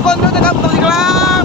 กคนด้วยนะครับสวัสดีครับ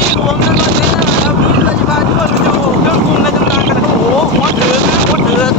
นี่ผมนะตอนนี้นะครับมีราชการช่วยไปดูเครื่องปรุงอะไรต่างๆกันนะครับโอ้โหหัวเถือกนะหัวเถือก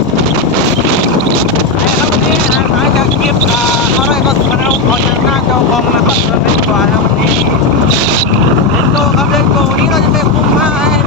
นะครับวันนี้อาหารจากคลิปอ่าอะไรก็สุดแล้วขอจากหน้าจอคอมนะครับเราเป็นกว่านะครับวันนี้เล่นโกครับเล่นโกวันนี้เราจะไปคุมผ้าให้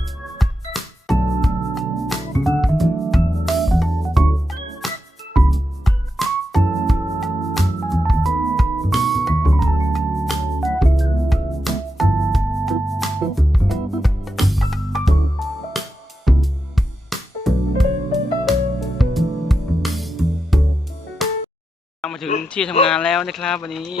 ที่ทำงานแล้วนะครับวันนี้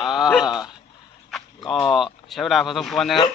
อ่าก็ใช้เวลาพอสมควรนะครับ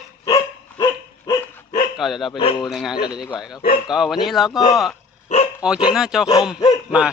ก็เดี๋ยวเราไปดูในงานกันเลยดีกว่าครับผมก็วันนี้เราก็ออกจากหน้าจอคอมมา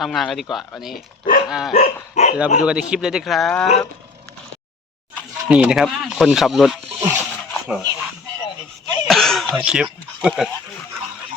ทำงานกันดีกว่าวันนี้อ่าเดี๋ยวเราไปดูกันในคลิปเลยดีครับ นี่นะครับ คนขับรถคลิป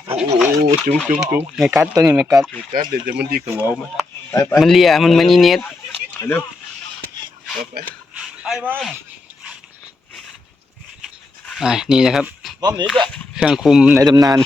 โอ้โหจุ้งจุ้งจุ้งไม่กัดตัวนี้ไม่กัดมีการเดี๋ยวมันดีกว่าเว้าไหมไปไปมันเลียมันเหมันอีเน็ตไปเร็วไปไปไอ้บ้ามอ่านี่นะครับบ้ามนี้จ้ะเครื่องคุมในตำนาน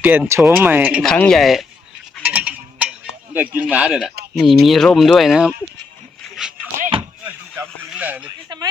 เปลี่ยนโฉมใหม่ครั้งใหญ่ได้กินหมาเด้อน่ะนี่มีร่มด้วยนะครับจำถึงไหนนี่ทำไม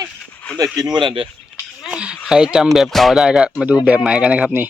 มันได้กินมื้อนั้นเด้อ ใครจำแบบเก่าได้ก็มาดูแบบใหม่กันนะครับนี่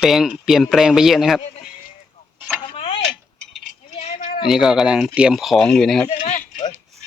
แปลงเปลี่ยนแปลงไปเยอะนะครับทำไมไม่มีไอ้มาอันนี้ก็กำลังเตรียมของอยู่นะครับเดินม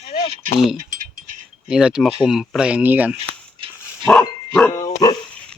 าเร็วนี่ นี่เราจะมาคุมแปลงนี้กัน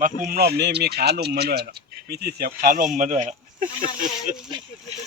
มาคุมรอบนี้มีขาลมมาด้วยเหรอมีที่เสียบขาลมมาด้วยเหรอ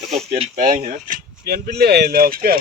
จะต้องเปลี่ยนแปลงเห็นไหมเปลี่ยนไปเรื่อยแล้วเครื่อง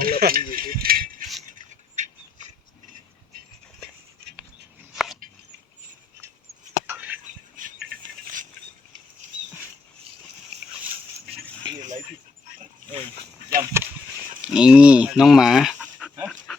นี่น้องหมา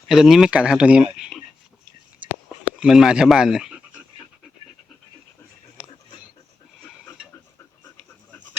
ไอ้ตัวนี้ไม่กัดครับตัวนี้ มันมาแถวบ้านเลย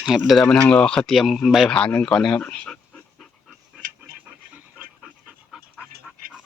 ครับเดี๋ยวเรามานั่งรอเขาเตรียมใบผ่านกันก่อนนะครับ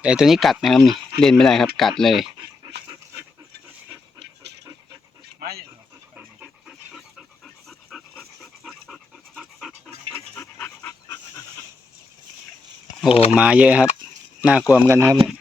แต่ตัวนี้กัดนะครับนี่เล่นไม่ได้ครับ กัดเลย โอ้มาเยอะครับน่ากลัวเหมือนกันครับเนี่ย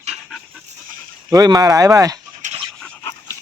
เฮ้ยมาหลายไป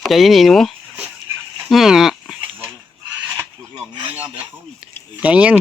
ใจเย็นหนูอืมใจเย็น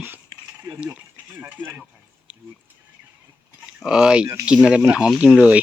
เอ้ยกินอะไรมันหอมจริงเลย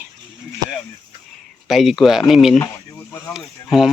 ไปดีกว่าไม่เหม็นหอม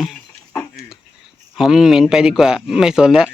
หอมเหม็นไปดีกว่า ไม่สนแล้ว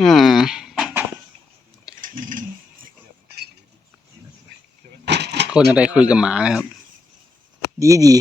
อืม คนอะไรคุยกับหมานะครับ ดีดี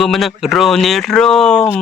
ก็มันโรเนโรม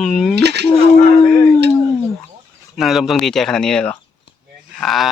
นางลมต้องดีใจขนาดนี้เลยเหรอ อ่า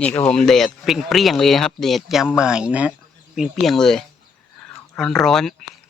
นี่ครับผมแดดเปรี้ยงๆเลยนะครับแดดยามบ่ายนะฮะเปรี้ยงๆเลย ร้อน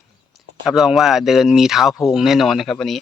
ๆรับรองว่าเดินมีเท้าโพงแน่นอนนะครับวันนี้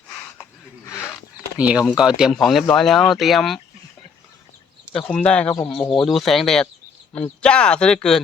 นี่ครับผมก็เตรียมของเรียบร้อยแล้ว เตรียมไปคุมได้ครับผม โอ้โห ดูแสงแดด มันจ้าซะเหลือเกิน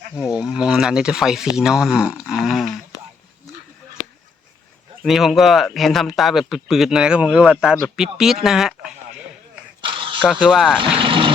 โอ้โห มองนานนี่จะไฟซีนอนอืมนี่ผมก็เห็นทำตาแบบปืดๆหน่อยครับผมก็ว่าตาแบบปิดๆนะฮะ ก็คือว่า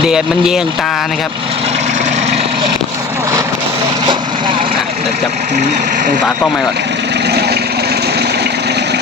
แดดมันแยงตานะครับอะเดี๋ยวจับองศากล้องใหม่ก่อน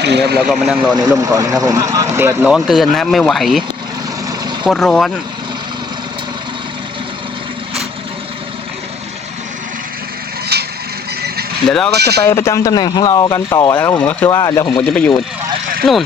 นี่ครับเราก็มานั่งรอในร่มก่อนนะครับผมแดดร้อนเกินนะครับไม่ไหวโคตรร้อนเดี๋ยวเราก็จะไปประจำตำแหน่งของเรากันต่อนะครับผมก็คือว่าเดี๋ยวผมก็จะไปอยู่นู่น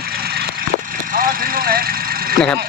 นะครับ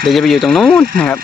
เดี๋ยวจะไปอยู่ตรงนู้นนะครับ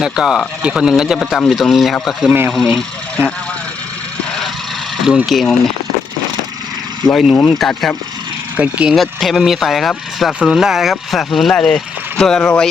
แล้วก็อีกคนหนึ่งก็จะประจำอยู่ตรงนี้นะครับ ก็คือแม่ผมเองนะ ดูกางเกงผมเนี่ยรอยหนูมันกัดครับกางเกงก็แทบไม่มีใส่ครับสนับสนุนได้ครับสนับสนุนได้เลย ตัวละร้อย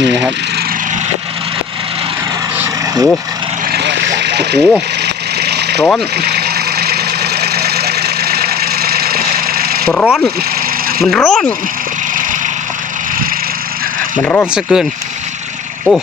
นี่ครับโอ้โหร้อน ร้อน มันร้อน มันร้อนซะเกิน โอ้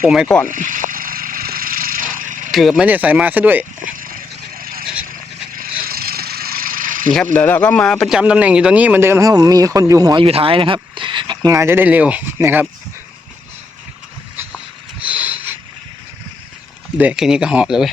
โอ้ไม่ก่อน เกือบไม่ได้ใส่มาซะด้วย นี่ครับ เดี๋ยวเราก็มาประจำตำแหน่งอยู่ตรงนี้เหมือนเดิมนะครับผมมีคนอยู่หัวอยู่ท้ายนะครับ งานจะได้เร็วนะครับ เด็กแค่นี้ก็หาะแล้วเว้ย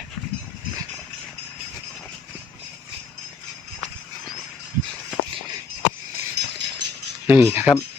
นี่นะครับ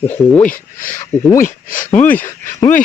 โอ้โหโอ้โหเฮ้ยเฮ้ย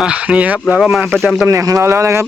อะนี่ครับเราก็มาประจำตำแหน่งของเราแล้วนะครับ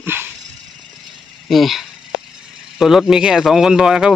นี่บนรถมีแค่สองคนพอนะครับ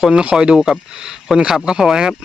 คนคอยดูกับคนขับก็พอนะครับ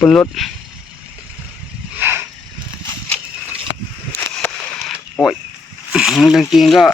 บนรถ โอ้ยกางเกงก็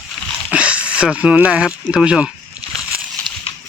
สนับสนุนได้ครับท่านผู้ชม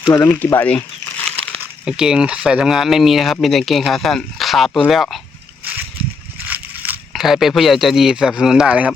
ตัวละไม่กี่บาทเองกางเกงใส่ทำงานไม่มีนะครับ มีแต่กางเกงขาสั้นขาดไปแล้ว ใครเป็นผู้ใหญ่ใจดีสนับสนุนได้นะครับ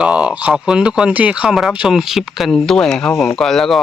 ก็ขอบคุณทุกคนที่เข้ามารับชมคลิปกันด้วยนะครับผมก็แล้วก็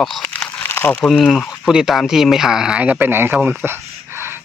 ขอบคุณผู้ติดตามที่ไม่ห่างหายกันไปไหนครับผม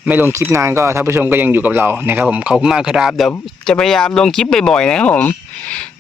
ไม่ลงคลิปนานก็ท่านผู้ชมก็ยังอยู่กับเรานะครับผมขอบคุณมากครับเดี๋ยวจะพยายามลงคลิปบ่อยๆนะครับผม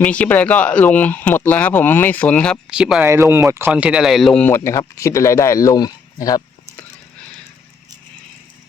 มีคลิปอะไรก็ลงหมดเลยครับ ผมไม่สนครับคลิปอะไรลงหมดคอนเทนต์อะไรลงหมดนะครับคิดอะไรได้ลงนะครับ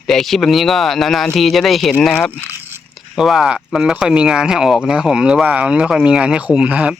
แต่คลิปแบบนี้ก็นานๆทีจะได้เห็นนะครับ เพราะว่ามันไม่ค่อยมีงานให้ออกนะครับผมหรือว่ามันไม่ค่อยมีงานให้คุมนะครับ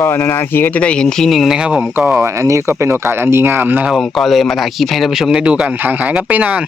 ก็นานๆทีก็จะได้เห็นทีหนึ่งนะครับ ผมก็อันนี้ก็เป็นโอกาสอันดีงามนะครับ ผมก็เลยมาถ่ายคลิปให้ท่านผู้ชมได้ดูกันห่างหายกันไปนาน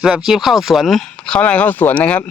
สำหรับคลิปเข้าสวนเข้าไร่เข้าสวนนะครับ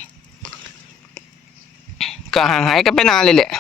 ก็ห่างหายกันไปนานเลยแหละ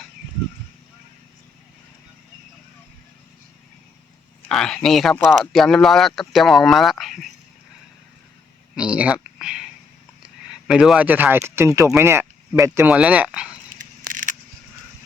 อะนี่ครับก็เตรียมเรียบร้อยแล้วเตรียมออกมาแล้วนี่ครับ ไม่รู้ว่าจะถ่ายจนจบไหมเนี่ยแบตจะหมดแล้วเนี่ย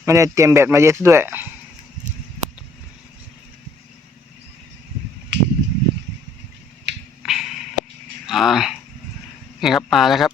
ไม่ได้เตรียมแบตมาเยอะซะด้วย นี่ครับมาแล้วครับ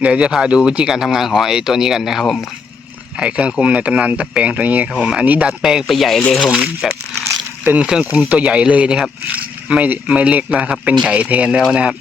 เดี๋ยวจะพาดูวิธีการทำงานของไอ้ตัวนี้กันนะครับผม ไอ้เครื่องคุมในตำนานดัดแปลงตัวนี้ครับผม อันนี้ดัดแปลงไปใหญ่เลยครับผมแบบเป็นเครื่องคุมตัวใหญ่เลยนะครับ ไม่ไม่เล็กนะครับ เป็นใหญ่แทนแล้วนะครับ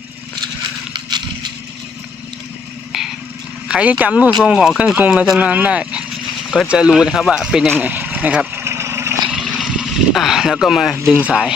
ใค รที่จำรูปทรงของเครื่องคุมาจำนานได้ ก็จะรู้นะครับว่าเป็นยังไงนะครับอะแล้วก็มาดึงสาย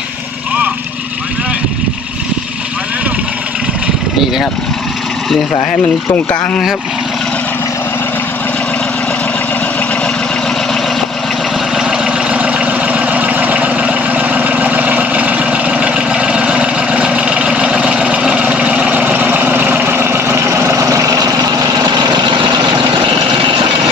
นี่นะครับดึงสายให้มันตรงกลางนะครับ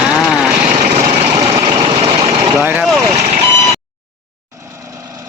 อ่าร้อยครับ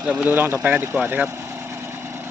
เราไปดู ลองต่อไปกันดีกว่านะครับ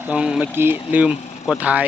ลองเมื่อกี้ลืมกดถ่าย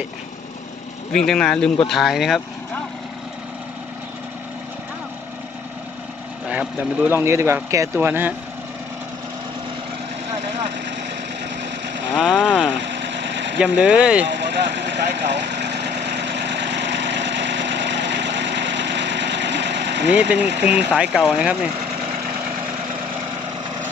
วิ่งตั้งนานลืมกดถ่ายนะครับไปครับเดี๋ยวมาดูลองนี้ดีกว่าแก้ตัวนะฮะอ่าเยี่ยมเลยนนี้เป็นคุมสายเก่านะครับนี่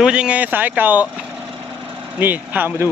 ดูยังไงสายเก่า นี่พามาดู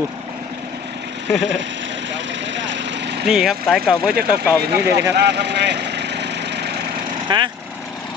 นี่ครับสายเก่าก็จะเก่าๆแบบนี้เลยนะครับหน้าทำไงฮะ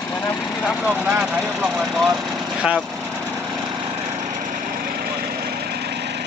แนะนำวิธีทำลองหน้าไถกับลองมาก่อนครับ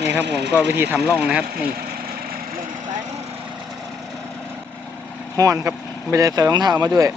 นี่ครับผมก็วิธีทำร่องนะครับนี่ห้อนครับไม่ได้ใส่รองเท้ามาด้วย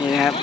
นี่นะครับ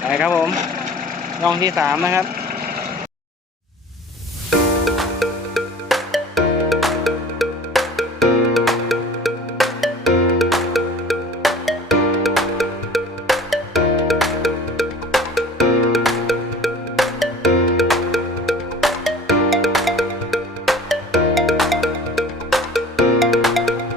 ไป ครับผมร่องที่สามนะครับ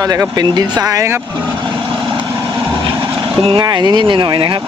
อดเลยครับเป็นดีไซน์นะครับ คุมง่ายนิดๆหน่อยๆนะครับ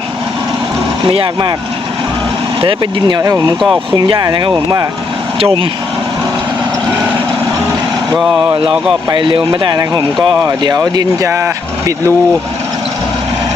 ไม่ยากมาก แต่ถ้าเป็นดินเหนียวผมก็คุมยากนะครับ ผมว่าจม ก็เราก็ไปเร็วไม่ได้นะครับผมก็เดี๋ยวดินจะปิดรู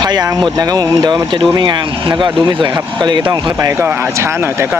พยางหมดนะครับผมเดี๋ยวมันจะดูไม่งามแล้วก็ดูไม่สวยครับ ก็เลยต้องค่อยไปก็อาจช้าหน่อย แต่ก็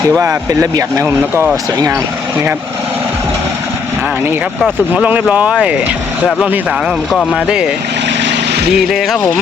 ถือว่าเป็นระเบียบนะครับผมแล้วก็สวยงามนะครับ อ่านี่ครับก็สุดหัวลงเรียบร้อยสำหรับรอบที่สามครับผมก็มาได้ดีเลยครับผม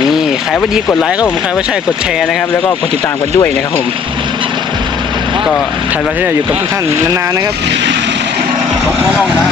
นี่ใครว่าดีกดไลค์ครับผมใครว่าใช่กดแชร์นะครับ แล้วก็กดติดตามกันด้วยนะครับผม ก็ทันวัฒน์อยู่กับทุกท่านนานๆนะครับลงนะ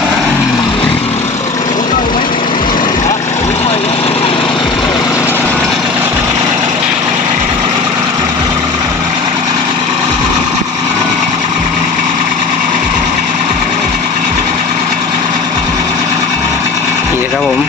นี่นะครับผม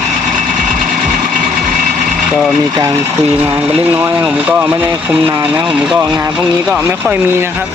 ก็ มีการคุยงานกันเล็กน้อยนะผมก็ไม่ได้คุมนานนะผมก็งานพวกนี้ก็ไม่ค่อยมีนะครับ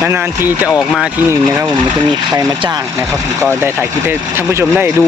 นานๆทีจะออกมาทีหนึ่งนะครับ ผมจะมีใครมาจ้างนะครับผมก็ได้ถ่ายคลิปให้ท่านผู้ชมได้ดู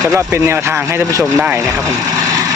แล้วก็เป็นแนวทางให้ท่านผู้ชมได้นะครับผม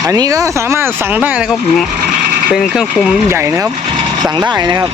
อันนี้ก็สามารถสั่งได้นะครับผมเป็นเครื่องคุมใหญ่นะครับ สั่งได้นะครับ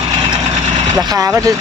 ราคาก็จะ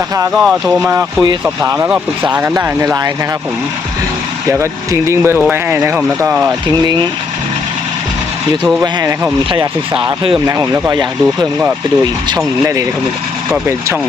ราคาก็โทรมาคุยสอบถามแล้วก็ปรึกษากันได้ในไลน์นะครับ ผม เดี๋ยวก็ทิ้งลิงก์เบอร์โทรไว้ให้นะครับผมแล้วก็ทิ้งลิงก์ YouTube ไว้ให้นะครับผมถ้าอยากศึกษาเพิ่มนะครับผมแล้วก็อยากดูเพิ่มก็ไปดูอีกช่องได้เลยนะครับก็เป็นช่อง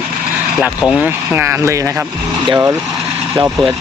หลักของงานเลยนะครับ เดี๋ยวเราเปิด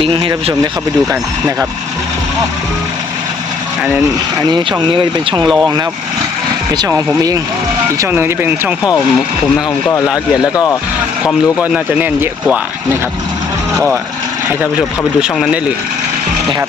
ลิงก์ให้ท่านผู้ชมได้เข้าไปดูกันนะครับอันนี้อันนี้ช่องนี้ก็จะเป็นช่องรองนะครับเป็นช่องของผมเองอีกช่องหนึ่งที่เป็นช่องพ่อผมนะครับผมก็รายละเอียดแล้วก็ความรู้ก็น่าจะแน่นเยอะกว่านะครับ ก็ให้ท่านผู้ชมเข้าไปดูช่องนั้นได้เลยนะครับ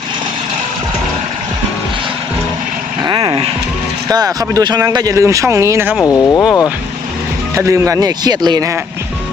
ก็เข้าไปดูช่องนั้นก็อย่าลืมช่องนี้นะครับ โอ้โหถ้าลืมกันเนี่ยเครียดเลยนะฮะ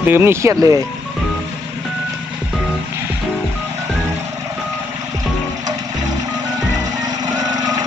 ลืมนี่เครียดเลย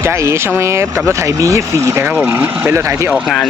จ้าเอ๋ช่างเมฟกับรถไถ B24 นะครับผมเป็นรถไถที่ออกงาน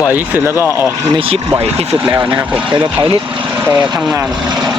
บ่อยที่สุดแล้วก็ออกในคลิปบ่อยที่สุดแล้วนะครับผมเป็นรถไถนิดแต่ทำงาน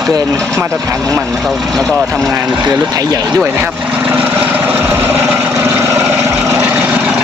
เกินมาตรฐานของมันนะครับแล้วก็ทำงานเกินรถไถใหญ่ด้วยนะครับ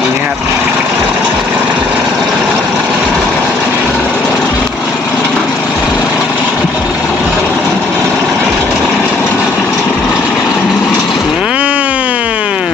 นี่นะครับ อืม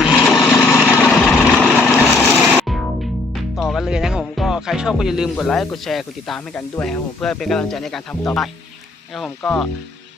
ต่อกันเลยนะครับผมก็ใครชอบ ก็อย่าลืมกดไลค์กดแชร์กดติดตามให้กันด้วยครับผมเพื่อเป็นกำลังใจในการทำต่อไปนะครับผมก็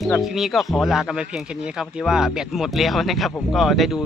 สำหรับคลิปนี้ก็ขอลากันไปเพียงแค่นี้ครับที่ว่าแบตหมดแล้วนะครับ ผมก็ได้ดู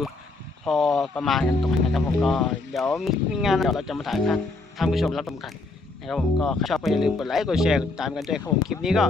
พอประมาณกันก่อนนะครับผมก็เดี๋ยวมีงานเดี๋ยวเราจะมาถ่ายท่านท่านผู้ชมรับชมกันนะครับผมก็ชอบก็อย่าลืมกดไลค์กดแชร์กดติดตามกันด้วยครับผมคลิปนี้ก็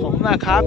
ขอบคุณมากครับ